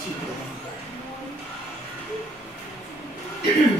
しいと思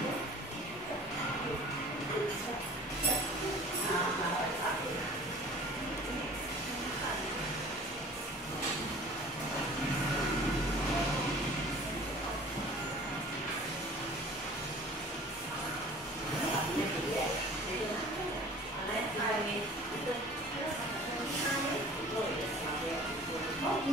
う。